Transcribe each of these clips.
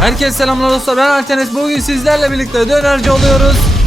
Herkese selamlar dostlar. Ben Altenes. Bugün sizlerle birlikte dönerci oluyoruz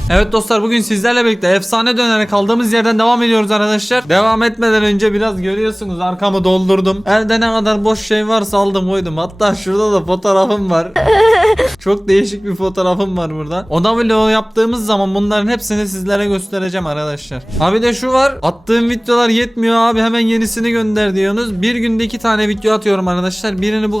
Evet dostlar bugün sizlerle birlikte efsane dönere kaldığımız yerden devam ediyoruz arkadaşlar. Devam etmeden önce biraz görüyorsunuz arkamı doldurdum. Elde ne kadar boş şey varsa aldım koydum. Hatta şurada da fotoğrafım var. Çok değişik bir fotoğrafım var burada Oda vlogu yaptığımız zaman bunların hepsini sizlere göstereceğim arkadaşlar. Abi de şu var attığım videolar yetmiyor abi hemen yenisini gönder diyorsunuz. Bir günde iki tane video atıyorum arkadaşlar. Birini bu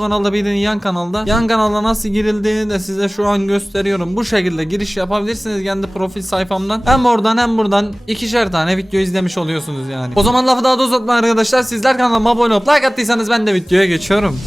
kanalda birini yan kanalda. Yan kanalda nasıl girildiğini de size şu an gösteriyorum. Bu şekilde giriş yapabilirsiniz. Kendi profil sayfamdan Hem oradan hem buradan ikişer tane video izlemiş oluyorsunuz yani. O zaman lafı daha da uzatma arkadaşlar. Sizler kanalıma abone olup like attıysanız ben de videoya geçiyorum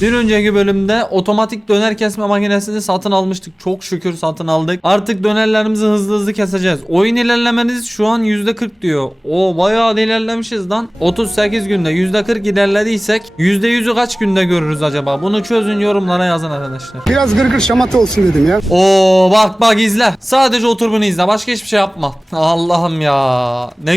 bir önceki bölümde otomatik döner kesme makinesini satın almıştık. Çok şükür satın aldık. Artık dönerlerimizi hızlı hızlı keseceğiz. Oyun ilerlemeniz şu an %40 diyor. O bayağı da ilerlemişiz lan. 38 günde %40 ilerlediysek %100'ü kaç günde görürüz acaba? Bunu çözün yorumlara yazın arkadaşlar. Biraz gırgır şamata olsun dedim ya. Oo bak bak izle. Sadece otur bunu izle. Başka hiçbir şey yapma. Allah'ım ya. Ne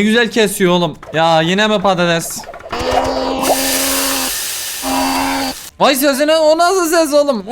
güzel kesiyor oğlum. Ya yine mi patates? Vay sesine o nasıl ses oğlum?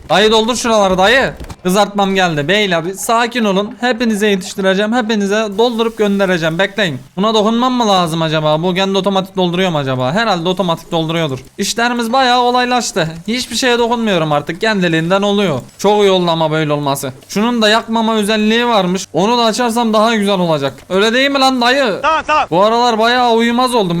Dayı doldur şuraları dayı. Kızartmam geldi. Beyler bir sakin olun. Hepinize yetiştireceğim. Hepinize doldurup göndereceğim. Bekleyin. Buna dokunmam mı lazım acaba? Bu kendi otomatik dolduruyor mu acaba? Herhalde otomatik dolduruyordur. İşlerimiz bayağı kolaylaştı. Hiçbir şeye dokunmuyorum artık. Kendiliğinden oluyor. Çok iyi oldu ama böyle olması. Şunun da yakmama özelliği varmış. Onu da açarsam daha güzel olacak. Öyle değil mi lan dayı? Tamam tamam. Bu aralar bayağı uyumaz oldum.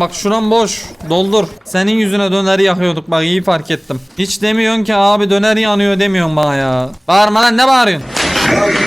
Bak şuran boş. Doldur. Senin yüzüne döneri yakıyorduk. Bak iyi fark ettim. Hiç demiyorsun ki abi döner yanıyor demiyorsun bana ya. Bağırma lan ne bağırıyorsun?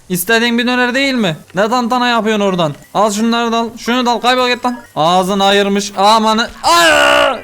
İstediğin bir döner değil mi? Ne tantana yapıyorsun oradan? Al şunları da al. Şunu da al kaybol git lan. Ağzını ayırmış. Amanı. Ay!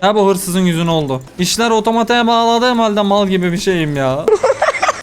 Ha bu hırsızın yüzüne oldu. İşler otomatiğe bağladığım halde mal gibi bir şeyim ya.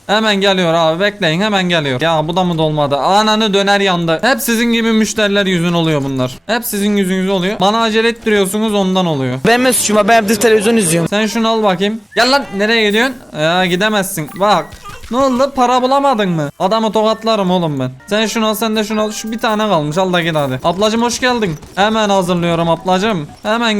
Hemen geliyor abi bekleyin hemen geliyor. Ya bu da mı dolmadı? Ananı döner yandı. Hep sizin gibi müşteriler yüzün oluyor bunlar. Hep sizin yüzünüz oluyor. Bana acele ettiriyorsunuz ondan oluyor. Ben mi suçum abi? ben evde televizyon izliyorum. Sen şunu al bakayım. Gel lan nereye gidiyorsun? Ya gidemezsin. Bak. Ne oldu? Para bulamadın mı? Adamı tokatlarım oğlum ben. Sen şunu al sen de şunu al. Şu bir tane kalmış. Al da git hadi. Ablacım hoş geldin. Hemen hazırlıyorum ablacım. Hemen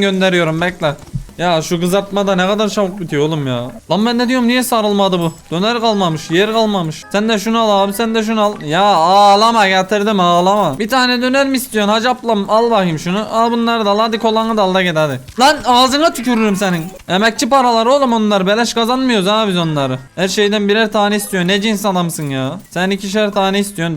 gönderiyorum bekle. Ya şu kızartma da ne kadar çabuk bitiyor oğlum ya. Lan ben ne diyorum niye sarılmadı bu? Döner kalmamış, yer kalmamış. Sen de şunu al abi, sen de şunu al. Ya ağlama getirdim ağlama. Bir tane döner mi istiyorsun hacı ablam? Al bakayım şunu. Al bunları da al hadi kolanı da al da git hadi. Lan ağzına tükürürüm senin. Emekçi paraları oğlum onlar. Beleş kazanmıyoruz ha biz onları. Her şeyden birer tane istiyor. Ne cins adamsın ya. Sen ikişer tane istiyorsun.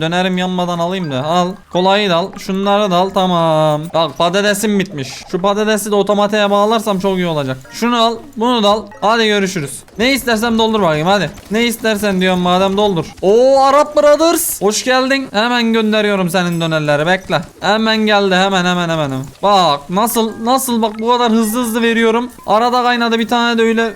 Dönerim yanmadan alayım da. Al. Kolayı da al. Şunları da al. Tamam. Bak patatesim bitmiş. Şu patatesi de otomatiğe bağlarsam çok iyi olacak. Şunu al. Bunu da al. Hadi görüşürüz. Ne istersem doldur bakayım hadi. Ne istersen diyorum madem doldur. Oo Arap Brothers. Hoş geldin. Hemen gönderiyorum senin dönerleri. Bekle. Hemen geldi. Hemen hemen hemen. Bak nasıl nasıl bak bu kadar hızlı hızlı veriyorum. Arada kaynadı bir tane de öyle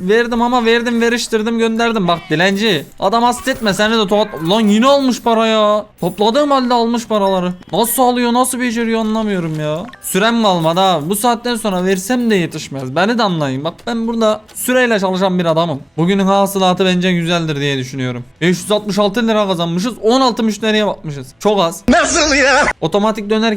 verdim ama verdim veriştirdim gönderdim. Bak dilenci. Adam hasretme seni de tokat. Lan yine almış para ya. Topladığım halde almış paraları. Nasıl alıyor nasıl beceriyor anlamıyorum ya. Sürem kalmadı ha. Bu saatten sonra versem de yetişmez. Beni de anlayın. Bak ben burada süreyle çalışan bir adamım. Bugünün hasılatı bence güzeldir diye düşünüyorum. 566 lira kazanmışız. 16 müşteriye bakmışız. Çok az. Nasıl ya? Otomatik döner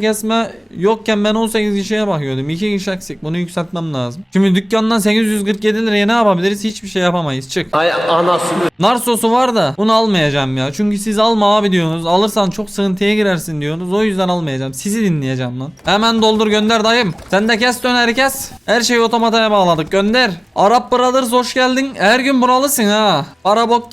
kesme yokken ben 18 kişiye bakıyordum. 2 kişi eksik. Bunu yükseltmem lazım. Şimdi dükkandan 847 liraya ne yapabiliriz? Hiçbir şey yapamayız. Çık. Ay anasını. Nar sosu var da bunu almayacağım ya. Çünkü siz alma abi diyorsunuz. Alırsan çok sıkıntıya girersin diyorsunuz. O yüzden almayacağım. Sizi dinleyeceğim lan. Hemen doldur gönder dayım. Sen de kes döneri kes. Her şeyi otomatiğe bağladık. Gönder. Arap Brothers hoş geldin. Her gün buralısın ha. Para bok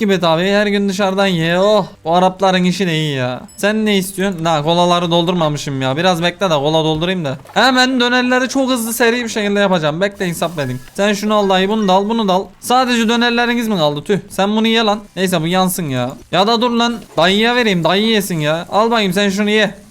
gibi tabii. Her gün dışarıdan ye. Oh. Bu Arapların işi de iyi ya. Sen ne istiyorsun? Na kolaları doldurmamışım ya. Biraz bekle de kola doldurayım da. Hemen dönerleri çok hızlı seri bir şekilde yapacağım. Bekleyin sabredin. Sen şunu al dayı bunu da al bunu da al. Sadece dönerleriniz mi kaldı tüh. Sen bunu ye lan. Neyse bu yansın ya. Ya da dur lan. Dayıya vereyim. Dayı yesin ya. Al bakayım sen şunu ye.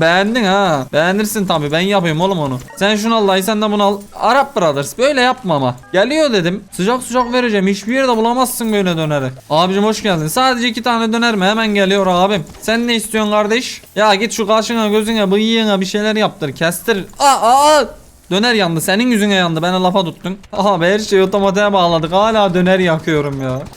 Beğendin ha. Beğenirsin tabi ben yapayım oğlum onu. Sen şunu al sen de bunu al. Arap Brothers böyle yapma ama. Geliyor dedim. Sıcak sıcak vereceğim. Hiçbir yerde bulamazsın böyle döneri. Abicim hoş geldin. Sadece iki tane döner mi? Hemen geliyor abim. Sen ne istiyorsun kardeş? Ya git şu kaşına gözüne bıyığına bir şeyler yaptır. Kestir. Aa aa. Döner yandı. Senin yüzüne yandı. Beni lafa tuttun. Aha her şeyi otomatiğe bağladık. Hala döner yakıyorum ya.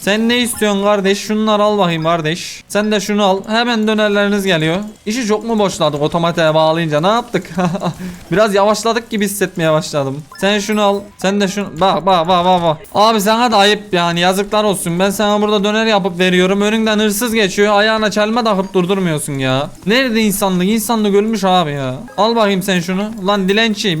Sen ne istiyorsun kardeş? Şunları al bakayım kardeş. Sen de şunu al. Hemen dönerleriniz geliyor. İşi çok mu boşladık otomatiğe bağlayınca? Ne yaptık? Biraz yavaşladık gibi hissetmeye başladım. Sen şunu al. Sen de şunu. Bak bak bak bak bak. Abi sana da ayıp yani yazıklar olsun. Ben sana burada döner yapıp veriyorum. Önünden hırsız geçiyor. Ayağına çelme takıp durdurmuyorsun ya. Nerede insanlık? İnsanlık ölmüş abi ya. Al bakayım sen şunu. Lan dilenci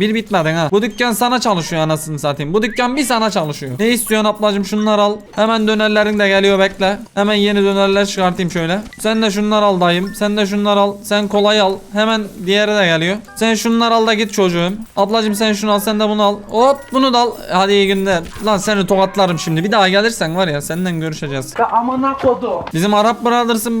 bir bitmedin ha. Bu dükkan sana çalışıyor anasını satayım. Bu dükkan bir sana çalışıyor. Ne istiyorsun ablacım şunları al. Hemen dönerlerin de geliyor bekle. Hemen yeni dönerler çıkartayım şöyle. Sen de şunları al dayım. Sen de şunları al. Sen kolay al. Hemen diğeri de geliyor. Sen şunları al da git çocuğum. Ablacım sen şunu al sen de bunu al. Hop bunu da al. Hadi iyi günler. Lan seni tokatlarım şimdi. Bir daha gelirsen var ya senden görüşeceğiz. Amına kodum. Bizim Arap Brothers'ın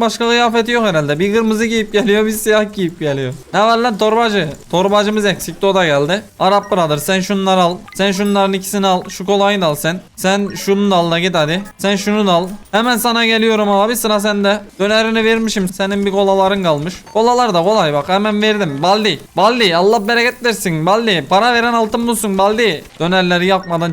başka kıyafeti yok herhalde. Bir kırmızı giyip geliyor, bir siyah giyip geliyor. Ne var lan torbacı? Torbacımız eksikti o da geldi. Arap Brothers sen şunları al. Sen şunların ikisini al. Şu kolayını da al sen. Sen şunu da al da git hadi. Sen şunu da al. Hemen sana geliyorum abi sıra sende. Dönerini vermişim. Senin bir kolaların kalmış. Kolalar da kolay bak hemen verdim. Baldi. Baldi Allah bereket versin. Baldi. Para veren altın bulsun Baldi. Dönerleri yakmadan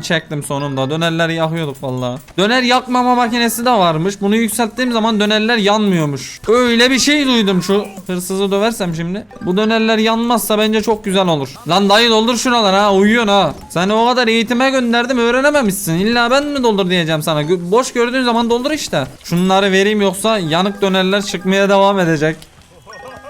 çektim sonunda. Dönerleri yakıyorduk vallahi. Döner yakmama makinesi de varmış. Bunu yükselttiğim zaman dönerler yanmıyormuş. Öyle bir şey duydum şu. Hırsızı döversem şimdi. Bu dönerler yanmazsa bence çok güzel olur. Lan dayı doldur şuralar ha uyuyorsun ha. Seni o kadar eğitime gönderdim öğrenememişsin. İlla ben mi doldur diyeceğim sana. Boş gördüğün zaman doldur işte. Şunları vereyim yoksa yanık dönerler çıkmaya devam edecek.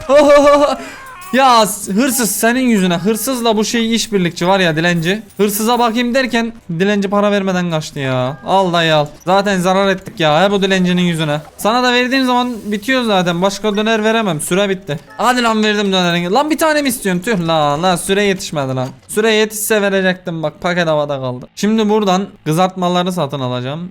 Ya hırsız senin yüzüne hırsızla bu şey işbirlikçi var ya dilenci. Hırsıza bakayım derken dilenci para vermeden kaçtı ya. Al dayı al. Zaten zarar ettik ya he bu dilencinin yüzüne. Sana da verdiğim zaman bitiyor zaten. Başka döner veremem. Süre bitti. Hadi lan verdim dönerini. Lan bir tane mi istiyorsun? Tüh la la süre yetişmedi lan. Süre yetişse verecektim bak paket havada kaldı. Şimdi buradan kızartmaları satın alacağım.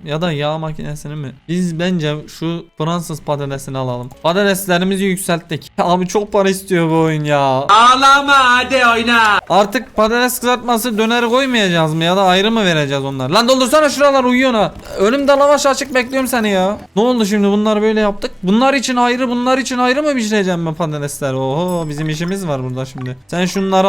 Ya da yağ makinesini mi? Biz bence şu Fransız patatesini alalım. Patateslerimizi yükselttik. Abi çok para istiyor bu oyun ya. Ağlama hadi oyna. Artık patates kızartması döneri koymayacağız mı ya da ayrı mı vereceğiz onlar? Lan doldursana şuralar uyuyor ha. Önümde lavaş açık bekliyorum seni ya. Ne oldu şimdi bunları böyle yaptık? Bunlar için ayrı bunlar için ayrı mı pişireceğim ben patatesler? Oho bizim işimiz var burada şimdi. Sen şunları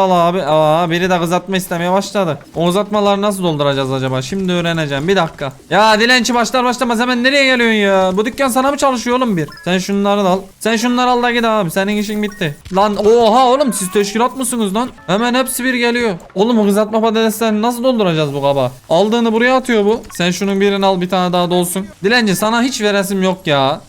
al abi. Aa biri de kızartma istemeye başladı. O uzatmaları nasıl dolduracağız acaba? Şimdi öğreneceğim. Bir dakika. Ya dilenci başlar başlamaz hemen nereye geliyorsun ya? Bu dükkan sana mı çalışıyor oğlum bir? Sen şunları da al. Sen şunları al da git abi. Senin işin bitti. Lan oha oğlum siz teşkilat mısınız lan? Hemen hepsi bir geliyor. Oğlum kızartma patateslerini nasıl dolduracağız bu kaba? Aldığını buraya atıyor bu. Sen şunun birini al bir tane daha dolsun. Dilenci sana hiç veresim yok ya.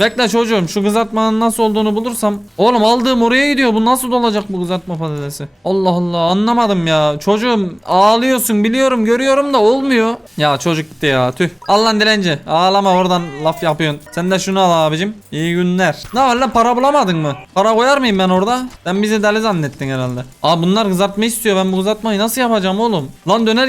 Bekle çocuğum şu kızartmanın nasıl olduğunu bulursam. Oğlum aldığım oraya gidiyor. Bu nasıl dolacak bu kızartma patatesi? Allah Allah anlamadım ya. Çocuğum ağlıyorsun biliyorum görüyorum da olmuyor. Ya çocuk gitti ya tüh. Al lan dilenci. Ağlama oradan laf yapıyorsun. Sen de şunu al abicim. İyi günler. Ne var lan para bulamadın mı? Para koyar mıyım ben orada? Sen bizi deli zannettin herhalde. Aa bunlar kızartma istiyor. Ben bu kızartmayı nasıl yapacağım oğlum? Lan döner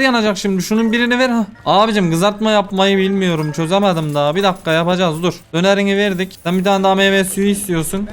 yanacak şimdi. Şunun birini ver ha. Abicim kızartma yapmayı bilmiyorum. Çözemedim daha. Bir dakika yapacağız dur. Dönerini verdik. Sen bir tane daha meyve suyu istiyorsun.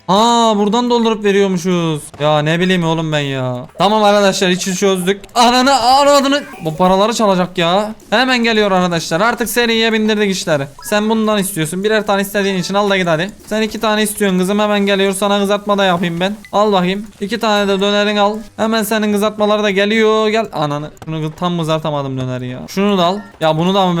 Aa buradan doldurup veriyormuşuz. Ya ne bileyim oğlum ben ya. Tamam arkadaşlar içi çözdük. Ananı anadını. Bu paraları çalacak ya. Hemen geliyor arkadaşlar. Artık seriye bindirdik işleri. Sen bundan istiyorsun. Birer tane istediğin için al da git hadi. Sen iki tane istiyorsun kızım. Hemen geliyor. Sana kızartma da yapayım ben. Al bakayım. İki tane de dönerin al. Hemen senin kızartmaları da geliyor. Gel ananı. Şunu tam kızartamadım döneri ya. Şunu da al. Ya bunu da mı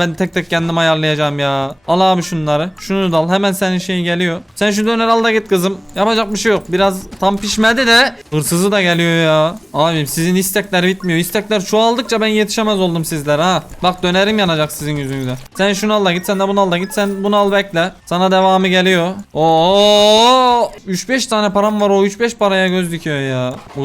ben tek tek kendim ayarlayacağım ya. Al abi şunları. Şunu da al. Hemen senin şeyin geliyor. Sen şu döner al da git kızım. Yapacak bir şey yok. Biraz tam pişmedi de hırsızı da geliyor ya. Abim sizin istekler bitmiyor. İstekler çoğaldıkça ben yetişemez oldum sizler ha. Bak dönerim yanacak sizin yüzünüzden. Sen şunu al da git sen de bunu al da git sen bunu al bekle. Sana devamı geliyor. Oo 3-5 tane param var o 3-5 paraya göz dikiyor ya. Bu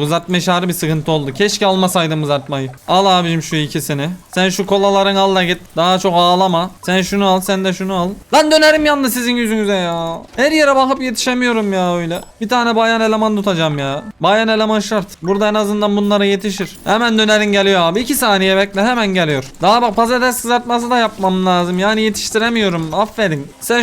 kızartma işi harbi bir sıkıntı oldu. Keşke almasaydım kızartmayı. Al abicim şu ikisini. Sen şu kolaların al da git. Daha çok ağlama. Sen şunu al sen de şunu al. Lan dönerim yandı sizin yüzünüze ya. Her yere bakıp yetişemiyorum ya öyle. Bir tane bayan eleman tutacağım ya. Bayan eleman şart. Burada en azından bunlara yetişir. Hemen dönerin geliyor abi. 2 saniye bekle hemen geliyor. Daha bak patates kızartması da yapmam lazım. Yani yetiştiremiyorum. Aferin. Sen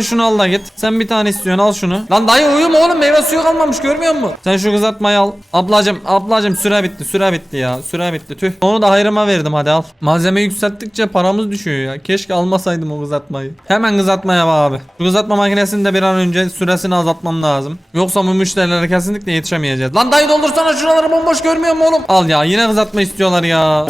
şunu al da git. Sen bir tane istiyorsun al şunu. Lan dayı uyuma oğlum meyve suyu kalmamış görmüyor musun? Sen şu kızartmayı al. Ablacım ablacım süre bitti süre bitti ya. Süre bitti tüh. Onu da hayrıma verdim hadi al. Malzeme yükselttikçe paramız düşüyor ya. Keşke almasaydım o kızartmayı. Hemen kızartmaya bak abi. Şu kızartma makinesini de bir an önce süresini azaltmam lazım. Yok Yoksa bu müşterilere kesinlikle yetişemeyeceğiz. Lan dayı doldursana şuraları bomboş görmüyor mu oğlum? Al ya yine kızartma istiyorlar ya.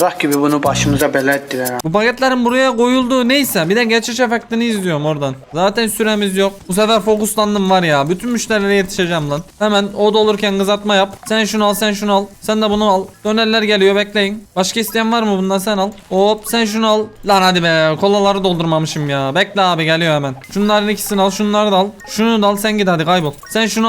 Rak gibi bunu başımıza bela ettiler ha. Bu paketlerin buraya koyulduğu neyse bir de geçiş efektini izliyorum oradan. Zaten süremiz yok. Bu sefer fokuslandım var ya. Bütün müşterilere yetişeceğim lan. Hemen o da olurken kızartma yap. Sen şunu al sen şunu al. Sen de bunu al. Dönerler geliyor bekleyin. Başka isteyen var mı bundan sen al. Hop sen şunu al. Lan hadi be kolaları doldurmamışım ya. Bekle abi geliyor hemen. Şunların ikisini al şunları da al. Şunu da al sen git hadi kaybol. Sen şunu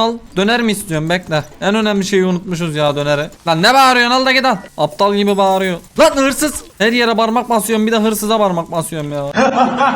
al. Döner mi istiyorsun bekle. En önemli şeyi unutmuşuz ya döneri. Lan ne bağırıyorsun al da git al. Aptal gibi bağırıyor. Lan hırsız. Her yere parmak basıyorum bir de hırsıza parmak basıyorum ya.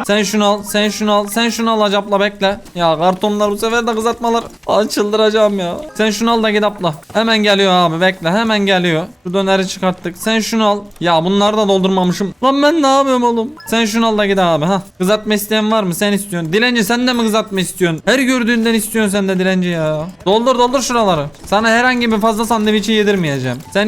sen şunu al sen şunu al sen şunu al acapla bekle. Ya kartonlar bu sefer de kızartmalar. Aa, çıldıracağım ya. Sen şunu al da git abla. Hemen geliyor abi bekle hemen geliyor. Şu döneri çıkarttık. Sen şunu al. Ya bunları da doldurmamışım. Lan ben ne yapıyorum oğlum? Sen şunu al da git abi ha. Kızartma isteyen var mı? Sen istiyorsun. Dilenci sen de mi kızartma istiyorsun? Her gördüğünden istiyorsun sen de dilenci ya. Doldur doldur şuraları. Sana herhangi bir fazla sandviçi yedirmeyeceğim. Sen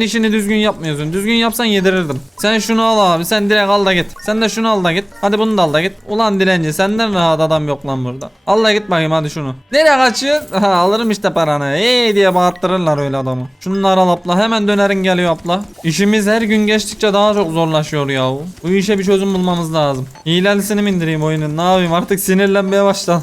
işini düzgün yapmıyorsun. Düzgün yapsan yedirirdim. Sen şunu al abi. Sen direkt al da git. Sen de şunu al da git. Hadi bunu da al da git. Ulan dilenci senden rahat adam yok lan burada. Al da git bakayım hadi şunu. Nereye kaçıyorsun? Ha, alırım işte paranı. Ey diye bağırttırırlar öyle adamı. Şunları al abla. Hemen dönerin geliyor abla. İşimiz her gün geçtikçe daha çok zorlaşıyor ya. Bu işe bir çözüm bulmamız lazım. Hilelisini mi indireyim oyunun? Ne yapayım? Artık sinirlenmeye başladım.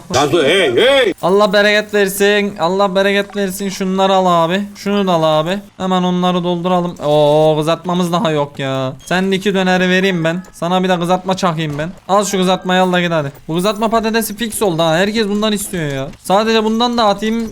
Allah bereket versin. Allah bereket versin. Şunları al abi. Şunu da al abi. Hemen onları dolduralım. Oo kızartmamız daha yok ya. Sen iki döneri vereyim ben. Sana bir de kızartma çakayım ben. Al şu kızartmayı al da git hadi. Bu kızartma patatesi fix oldu ha. Herkes bundan istiyor ya. Sadece bundan da atayım.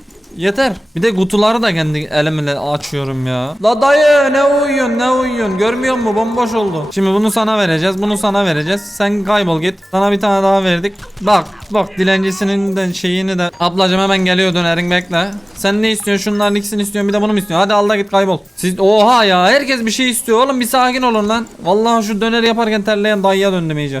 Yeter. Bir de kutuları da kendi elimle açıyorum ya. La dayı ne uyuyorsun ne uyuyorsun görmüyor musun bomboş oldu. Şimdi bunu sana vereceğiz bunu sana vereceğiz. Sen kaybol git. Sana bir tane daha verdik. Bak bak dilencisinin de şeyini de. Ablacım hemen geliyor dönerin bekle. Sen ne istiyorsun şunların ikisini istiyorsun bir de bunu mu istiyorsun? Hadi al da git kaybol. Siz oha ya herkes bir şey istiyor oğlum bir sakin olun lan. Vallahi şu döneri yaparken terleyen dayıya döndüm iyice.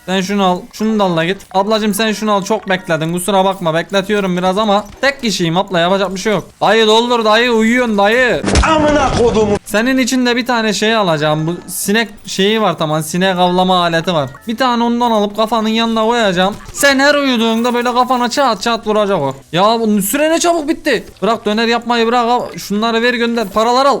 Sen şunu al. Şunu da al da git. Ablacım sen şunu al. Çok bekledin. Kusura bakma. Bekletiyorum biraz ama tek kişiyim abla. Yapacak bir şey yok. Dayı doldur dayı. Uyuyorsun dayı. Amına kodumu. Senin için de bir tane şey alacağım. Bu sinek şeyi var tamam. Sinek avlama aleti var. Bir tane ondan alıp kafanın yanına koyacağım. Sen her uyuduğunda böyle kafana çat çat vuracak o. Ya bu süre ne çabuk bitti. Bırak döner yapmayı bırak. Şunları ver gönder. Paralar al.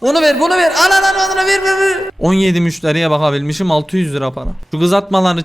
Onu ver bunu ver. Al al al onu ver ver ver. 17 müşteriye bakabilmişim 600 lira para. Şu kızartmaları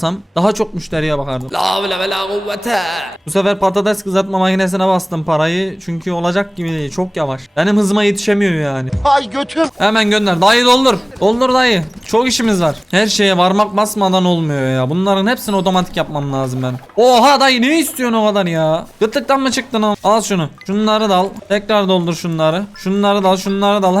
çıkartmasam daha çok müşteriye bakardım. La havle ve la kuvvete. Bu sefer patates kızartma makinesine bastım parayı çünkü olacak gibi değil çok yavaş. Benim hızıma yetişemiyor yani. Ay götüm. Hemen gönder. Dayı doldur. Doldur dayı. Çok işimiz var. Her şeye varmak basmadan olmuyor ya. Bunların hepsini otomatik yapmam lazım ben. Oha dayı ne istiyorsun o kadar ya? Gıttıktan mı çıktın o? Al şunu. Şunları da al. Tekrar doldur şunları. Şunları da al. Şunları da al.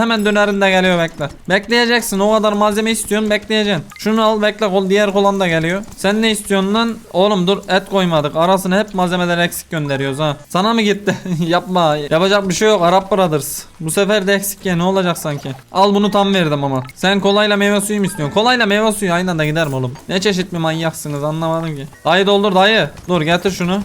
Hemen dönerin de geliyor bekle. Bekleyeceksin. O kadar malzeme istiyorsun. Bekleyeceksin. Şunu al bekle. Kol diğer kolan da geliyor. Sen ne istiyorsun lan? Oğlum dur et koymadık. Arasına hep malzemeler eksik gönderiyoruz ha. Sana mı gitti? Yapma. Yapacak bir şey yok. Arap Brothers. Bu sefer de eksik ya. Ne olacak sanki? Al bunu tam verdim ama. Sen kolayla meyve suyu mu istiyorsun? Kolayla meyve suyu aynı anda gider mi oğlum? Ne çeşit bir manyaksınız anlamadım ki. Dayı doldur dayı. Dur getir şunu.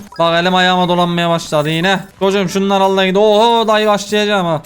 Bak elim ayağıma dolanmaya başladı yine. Çocuğum şunlar al da git. Oho dayı başlayacağım ha.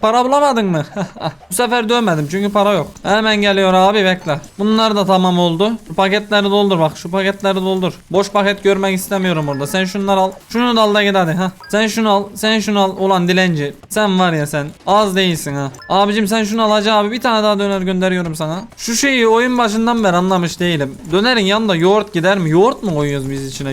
Para bulamadın mı? Bu sefer dövmedim çünkü para yok. Hemen geliyor abi bekle. Bunlar da tamam oldu. Şu paketleri doldur bak şu paketleri doldur. Boş paket görmek istemiyorum orada. Sen şunları al. Şunu da al da git hadi ha. Sen şunu al. Sen şunu al. Ulan dilenci. Sen var ya sen. Az değilsin ha. Abicim sen şunu al hacı abi. Bir tane daha döner gönderiyorum sana. Şu şeyi oyun başından beri anlamış değilim. Dönerin yanında yoğurt gider mi? Yoğurt mu koyuyoruz biz içine?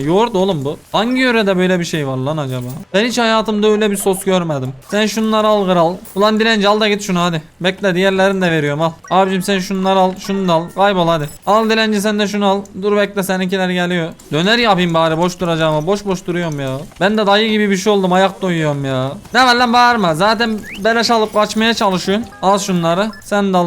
Yoğurt oğlum bu. Hangi yörede böyle bir şey var lan acaba? Ben hiç hayatımda öyle bir sos görmedim. Sen şunları al kral. Ulan dilenci al da git şunu hadi. Bekle diğerlerini de veriyorum al. Abicim sen şunları al. Şunu da al. Kaybol hadi. Al dilenci sen de şunu al. Dur bekle seninkiler geliyor. Döner yapayım bari boş duracağım. Boş boş duruyorum ya. Ben de dayı gibi bir şey oldum. Ayakta uyuyorum ya. Ne var lan bağırma. Zaten beleş alıp kaçmaya çalışıyorsun. Al şunları. Sen de al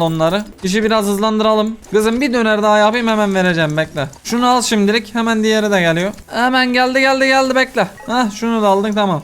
onları. İşi biraz hızlandıralım. Kızım bir döner daha yapayım hemen vereceğim bekle. Şunu al şimdilik. Hemen diğeri de geliyor. Hemen geldi geldi geldi bekle. Hah şunu da aldın tamam.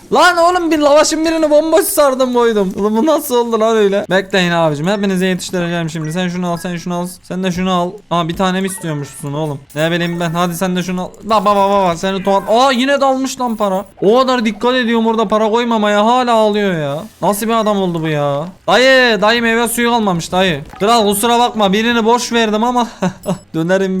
Lan oğlum bir lavaşın birini bomboş sardım koydum. Oğlum bu nasıl oldu lan öyle? Bekleyin abicim hepinize yetiştireceğim şimdi. Sen şunu al sen şunu al. Sen de şunu al. Aa bir tane mi istiyormuşsun oğlum? Ne bileyim ben. Hadi sen de şunu al. Bak bak bak. Seni tuhat. Aa yine dalmış lan para. O kadar dikkat ediyorum orada para koymamaya hala ağlıyor ya. Nasıl bir adam oldu bu ya? Dayı dayı meyve suyu kalmamış dayı. Kral kusura bakma birini boş verdim ama dönerin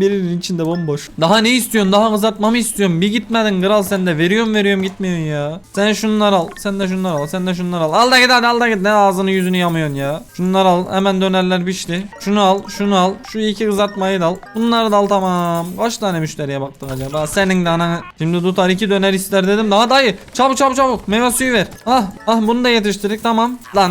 birinin içinde bomboş. Daha ne istiyorsun? Daha kızartma mı istiyorsun? Bir gitmedin kral sen de. Veriyorum veriyorum gitmiyorsun ya. Sen şunları al. Sen de şunları al. Sen de şunları al. Al da git hadi al da git. Ne ağzını yüzünü yamıyorsun ya. Şunları al. Hemen dönerler pişti. Şunu al. Şunu al. Şu iki kızartmayı da al. Bunları da al tamam. Kaç tane müşteriye baktık acaba? Senin de ananı. Şimdi tutar iki döner ister dedim. Daha dayı. Çabuk çabuk çabuk. Meyve suyu ver. Ah ah bunu da yetiştirdik tamam. Lan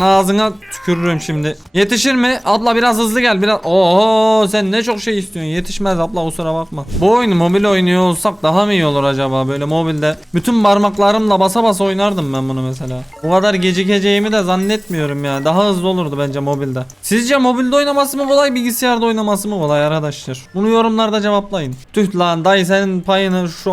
ağzına tükürürüm şimdi. Yetişir mi? Abla biraz hızlı gel biraz. Oo sen ne çok şey istiyorsun. Yetişmez abla kusura bakma. Bu oyunu mobil oynuyor olsak daha mı iyi olur acaba böyle mobilde? Bütün parmaklarımla basa basa oynardım ben bunu mesela. Bu kadar gecikeceğimi de zannetmiyorum ya. Daha hızlı olurdu bence mobilde. Sizce mobilde oynaması mı kolay bilgisayarda oynaması mı kolay arkadaşlar? Bunu yorumlarda cevaplayın. Tüh lan dayı senin payını şu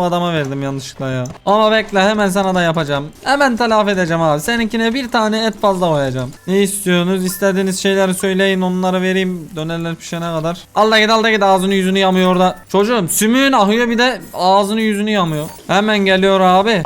adama verdim yanlışlıkla ya. Ama bekle hemen sana da yapacağım. Hemen telafi edeceğim abi. Seninkine bir tane et fazla koyacağım. Ne istiyorsunuz? İstediğiniz şeyleri söyleyin onları vereyim. Dönerler pişene kadar. Al da git al da git ağzını yüzünü yamıyor orada. Çocuğum sümüğün ahıyor bir de ağzını yüzünü yamıyor. Hemen geliyor abi.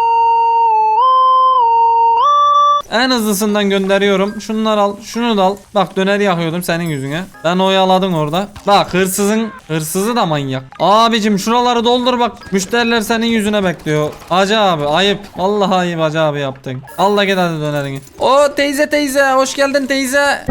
En hızlısından gönderiyorum. Şunları al, şunu da al. Bak döneri yakıyordum senin yüzüne. Ben oyaladın orada. Bak hırsızın hırsızı da manyak. Abicim şuraları doldur bak. Müşteriler senin yüzüne bekliyor. Hacı abi ayıp. Vallahi ayıp hacı abi yaptın. Al da git hadi dönerini. O teyze teyze hoş geldin teyze.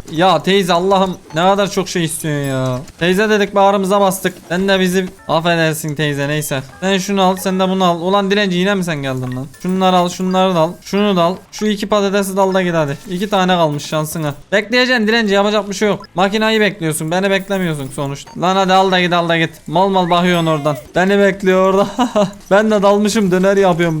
Ya teyze Allah'ım ne kadar çok şey istiyorsun ya. Teyze dedik bağrımıza bastık. Sen de bizi affedersin teyze neyse. Sen şunu al sen de bunu al. Ulan dilenci yine mi sen geldin lan? Şunları al şunları da al. Şunu da al. Şu iki patatesi de al da git hadi. İki tane kalmış şansına. Bekleyeceksin dilenci yapacak bir şey yok. Makinayı bekliyorsun beni beklemiyorsun sonuçta. Lan hadi al da git al da git. Mal mal bakıyorsun oradan. Beni bekliyor orada. ben de dalmışım döner yapıyorum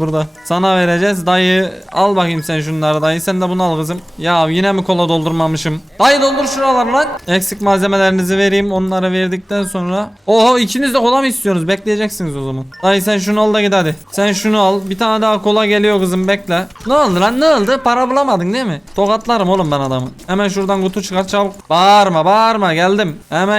burada. Sana vereceğiz dayı. Al bakayım sen şunları dayı. Sen de bunu al kızım. Ya yine mi kola doldurmamışım? Dayı doldur şuralar lan. Eksik malzemelerinizi vereyim. Onları verdikten sonra. Oho ikiniz de kola mı istiyorsunuz? Bekleyeceksiniz o zaman. Dayı sen şunu al da git hadi. Sen şunu al. Bir tane daha kola geliyor kızım bekle. Ne oldu lan ne oldu? Para bulamadın değil mi? Tokatlarım oğlum ben adamı. Hemen şuradan kutu çıkar çabuk. Bağırma bağırma geldim. Hemen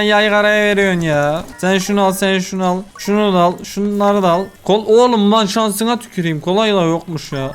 yaygaraya veriyorsun ya. Sen şunu al sen şunu al. Şunu da al. Şunları da al. Kol oğlum lan şansına tüküreyim. Kolay da yokmuş ya.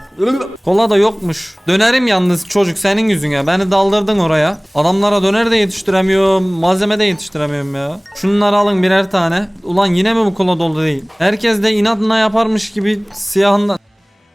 Kola da yokmuş. Dönerim yalnız çocuk senin yüzüne. Beni daldırdın oraya. Adamlara döner de yetiştiremiyorum. Malzeme de yetiştiremiyorum ya. Şunları alın birer tane. Ulan yine mi bu kola dolu değil? Herkes de inatına yaparmış gibi siyahından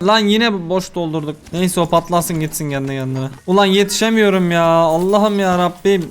Lan yine boş doldurduk. Neyse o patlasın gitsin kendi kendine. Ulan yetişemiyorum ya. Allah'ım ya Rabbim.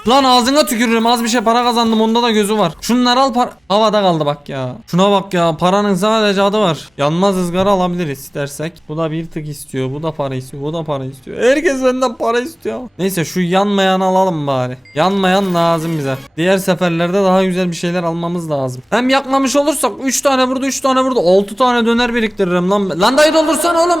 Lan ağzına tükürürüm az bir şey para kazandım onda da gözü var. Şunları al par havada kaldı bak ya. Şuna bak ya paranın sadece adı var. Yanmaz ızgara alabiliriz istersek. Bu da bir tık istiyor bu da para istiyor bu da para istiyor. Herkes benden para istiyor. Neyse şu yanmayan alalım bari. Yanmayan lazım bize. Diğer seferlerde daha güzel bir şeyler almamız lazım. Hem yakmamış olursak 3 tane burada 3 tane burada 6 tane döner biriktiririm lan. Lan dayı doldursana oğlum.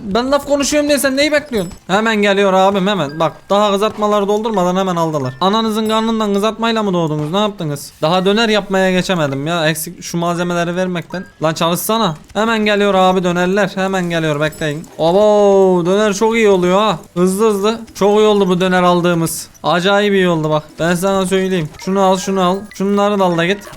Ben laf konuşuyorum diye sen neyi bekliyorsun? Hemen geliyor abim hemen. Bak daha kızartmaları doldurmadan hemen aldılar. Ananızın karnından kızartmayla mı doğdunuz? Ne yaptınız? Daha döner yapmaya geçemedim ya. Eksik şu malzemeleri vermekten. Lan çalışsana. Hemen geliyor abi dönerler. Hemen geliyor bekleyin. Abo döner çok iyi oluyor ha. Hızlı hızlı. Çok iyi oldu bu döner aldığımız. Acayip iyi oldu bak. Ben sana söyleyeyim. Şunu al şunu al. Şunları da al da git.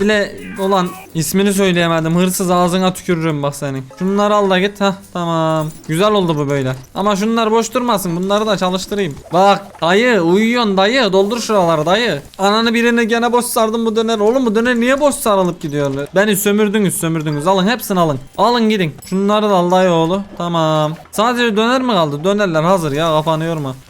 Bile olan ismini söyleyemedim. Hırsız ağzına tükürürüm bak senin. Şunları al da git. Hah tamam. Güzel oldu bu böyle. Ama şunlar boş durmasın. Bunları da çalıştırayım. Bak dayı uyuyorsun dayı. Doldur şuraları dayı. Ananı birini gene boş sardım bu döner. Oğlum bu döner niye boş sarılıp gidiyor? Beni sömürdünüz sömürdünüz. Alın hepsini alın. Alın gidin. Şunları da al dayı oğlu. Tamam. Sadece döner mi kaldı? Dönerler hazır ya kafanı yorma.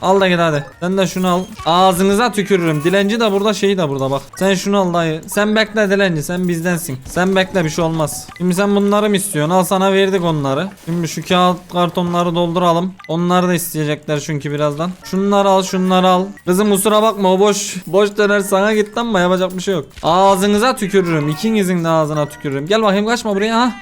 Al da git hadi. Sen de şunu al. Ağzınıza tükürürüm. Dilenci de burada şeyi de burada bak. Sen şunu al dayı. Sen bekle dilenci sen bizdensin. Sen bekle bir şey olmaz. Şimdi sen bunları mı istiyorsun? Al sana verdik onları. Şimdi şu kağıt kartonları dolduralım. Onları da isteyecekler çünkü birazdan. Şunları al şunları al. Kızım kusura bakma o boş boş döner sana gitti ama yapacak bir şey yok. Ağzınıza tükürürüm. İkinizin de ağzına tükürürüm. Gel bakayım kaçma buraya ha.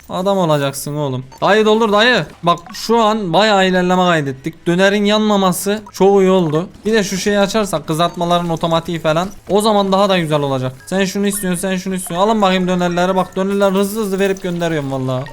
Adam olacaksın oğlum. Dayı doldur dayı. Bak şu an bayağı ilerleme kaydettik. Dönerin yanmaması çok iyi oldu. Bir de şu şeyi açarsak kızartmaların otomatiği falan. O zaman daha da güzel olacak. Sen şunu istiyorsun sen şunu istiyorsun. Alın bakayım dönerleri bak dönerler hızlı hızlı verip gönderiyorum vallahi.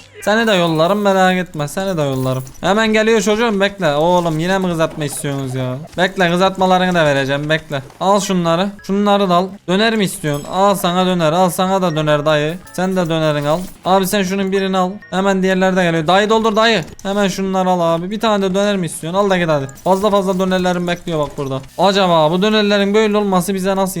Seni de yollarım merak etme seni de yollarım. Hemen geliyor çocuğum bekle. Oğlum yine mi kızartma istiyorsunuz ya? Bekle kızartmalarını da vereceğim bekle. Al şunları. Şunları da al. Döner mi istiyorsun? Al sana döner. Al sana da döner dayı. Sen de dönerini al. Abi sen şunun birini al. Hemen diğerleri de geliyor. Dayı doldur dayı. Hemen şunları al abi. Bir tane de döner mi istiyorsun? Al da git hadi. Fazla fazla dönerlerim bekliyor bak burada. Acaba bu dönerlerin böyle olması bize nasıl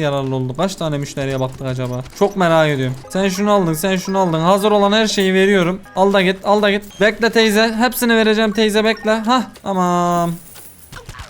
yararlı oldu? Kaç tane müşteriye baktık acaba? Çok merak ediyorum. Sen şunu aldın, sen şunu aldın. Hazır olan her şeyi veriyorum. Al da git, al da git. Bekle teyze. Hepsini vereceğim teyze bekle. Hah tamam.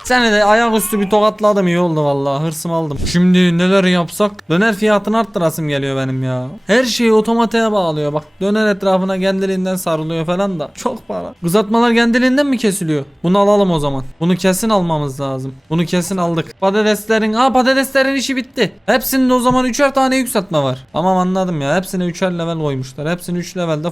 Seni de ayaküstü bir tokatladım iyi oldu vallahi hırsımı aldım. Şimdi neler yapsak? Döner fiyatını arttırasım geliyor benim ya. Her şeyi otomatiğe bağlıyor bak. Döner etrafına kendiliğinden sarılıyor falan da. Çok para. Kızartmalar kendiliğinden mi kesiliyor? Bunu alalım o zaman. Bunu kesin almamız lazım. Bunu kesin aldık. Patateslerin, aa patateslerin işi bitti. Hepsinde o zaman üçer tane yükseltme var. Tamam anladım ya. Hepsine üçer level koymuşlar. Hepsini 3 levelde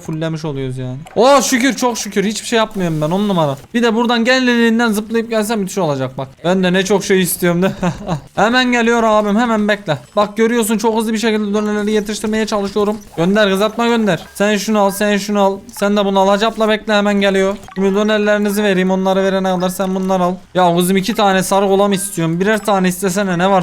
fulllemiş oluyoruz yani. Oh şükür çok şükür. Hiçbir şey yapmıyorum ben on numara. Bir de buradan kendiliğinden zıplayıp gelsem müthiş olacak bak. Ben de ne çok şey istiyorum de. hemen geliyor abim hemen bekle. Bak görüyorsun çok hızlı bir şekilde dönerleri yetiştirmeye çalışıyorum. Gönder kızartma gönder. Sen şunu al sen şunu al. Sen de bunu al. Hacapla bekle hemen geliyor. Şimdi dönerlerinizi vereyim. Onları verene kadar sen bunları al. Ya kızım iki tane sarı kola mı istiyorum? Birer tane istesene ne var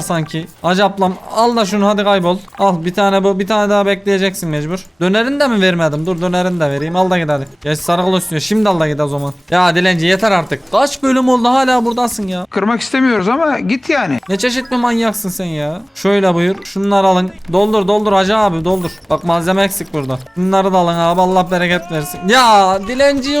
sanki? Hacaplam al da şunu hadi kaybol. Al bir tane bu bir tane daha bekleyeceksin mecbur. Dönerini de mi vermedim? Dur dönerini de vereyim. Al da git hadi. Geç sarı kola istiyor. Şimdi al da git o zaman. Ya dilenci yeter artık. Kaç bölüm oldu hala buradasın ya. Kırmak istemiyoruz ama git yani. Ne çeşit bir manyaksın sen ya. Şöyle buyur. Şunları alın. Doldur doldur hacı abi doldur. Bak malzeme eksik burada. Bunları da alın abi Allah bereket versin. Ya dilenciyi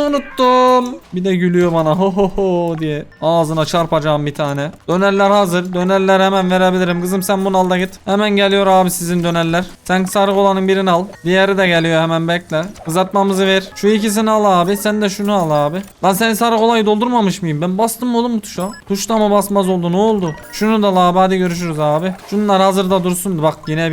unuttum. Bir de gülüyor bana ho ho ho diye. Ağzına çarpacağım bir tane. Dönerler hazır. Dönerler hemen verebilirim. Kızım sen bunu al da git. Hemen geliyor abi sizin dönerler. Sen sarı olanın birini al. Diğeri de geliyor hemen bekle. Kızartmamızı ver. Şu ikisini al abi. Sen de şunu al abi. Lan sen sarı kolayı doldurmamış mıyım? Ben bastım mı oğlum bu tuşa? Tuşta mı basmaz oldu ne oldu? Şunu da abi hadi görüşürüz abi. Şunlar hazırda dursun. Bak yine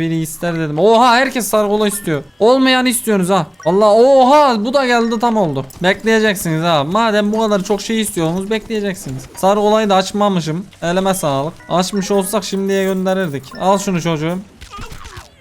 biri ister dedim. Oha herkes sarı kola istiyor. Olmayan istiyorsunuz ha. Allah oha bu da geldi tam oldu. Bekleyeceksiniz ha. Madem bu kadar çok şey istiyorsunuz bekleyeceksiniz. Sarı kolayı da açmamışım. Eleme sağlık. Açmış olsak şimdiye gönderirdik. Al şunu çocuğum.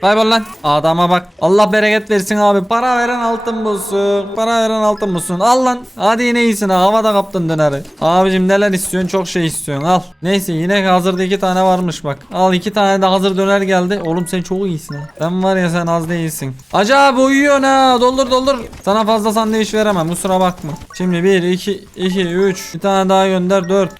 Kaybol lan. Adama bak. Allah bereket versin abi. Para veren altın bulsun. Para veren altın bulsun. Al lan. Hadi yine iyisin ha. Havada kaptın döneri. Abicim neler istiyorsun? Çok şey istiyorsun. Al. Neyse yine hazırda iki tane varmış bak. Al iki tane de hazır döner geldi. Oğlum sen çok iyisin ha. Sen var ya sen az değilsin. Acı abi uyuyorsun ha. Doldur doldur. Sana fazla sandviç veremem. Kusura bakma. Şimdi 1, 2, 2, 3. Bir tane daha gönder 4.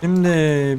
Şimdi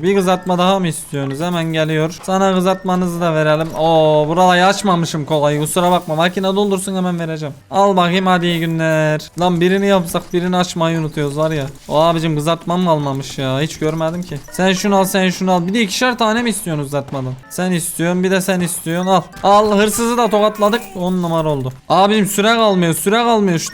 bir kızartma daha mı istiyorsunuz? Hemen geliyor. Sana kızartmanızı da verelim. Oo burayı açmamışım kolayı. Kusura bakma. Makine doldursun hemen vereceğim. Al bakayım hadi iyi günler. Lan birini yapsak birini açmayı unutuyoruz var ya. O abicim kızartmam mı almamış ya? Hiç görmedim ki. Sen şunu al sen şunu al. Bir de ikişer tane mi istiyorsun kızartmadan? Sen istiyorsun bir de sen istiyorsun al. Al hırsızı da tokatladık. 10 numara oldu. Abicim süre kalmıyor süre kalmıyor. Şu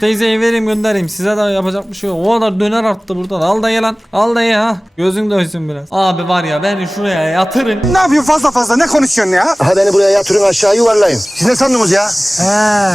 teyzeyi vereyim göndereyim. Size de yapacak bir şey yok. O kadar döner arttı burada da. Al da ye lan. Al da ye ha. Gözün doysun biraz. Abi var ya beni şuraya yatırın. Ne yapıyorsun fazla fazla ne konuşuyorsun ya? Ha beni buraya yatırın aşağı yuvarlayın. Siz ne sandınız ya?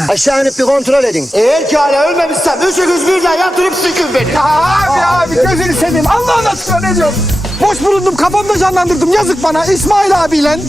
Aşağı inip bir kontrol edin. Eğer ki hala ölmemişsem üçünüz birden yatırıp sıkın beni. Abi abi gözünü seveyim Allah'ın aşkına ne diyorsun? Boş bulundum kafamda canlandırdım yazık bana İsmail abiyle.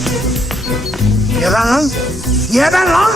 Ye ben lan. Ye ben lan.